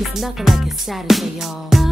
It's nothing like a Saturday, y'all.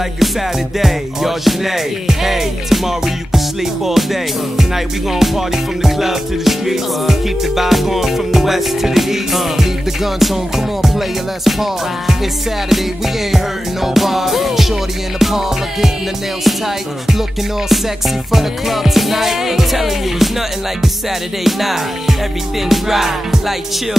Like a Saturday, y'all Zhané. Hey, tomorrow you can sleep all day. Tonight we gon' party from the club to the streets. Uh. Keep the vibe going from the west to the east. Uh. Leave the guns home, come on, player, let's party. It's Saturday, we ain't hurting nobody. Shorty in the parlor, getting the nails tight. Looking all sexy for the club tonight. I'm telling you, it's nothing like a Saturday night. Everything's right, like chill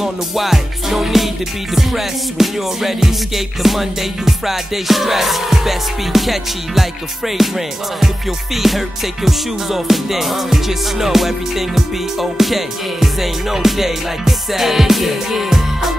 on the white. No need to be depressed when you already escaped the Monday through Friday stress. Best be catchy like a fragrance. If your feet hurt, take your shoes off and dance. Just know everything will be okay. Cause ain't no day like a Saturday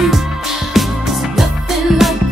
you. There's nothing like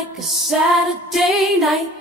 like a Saturday night.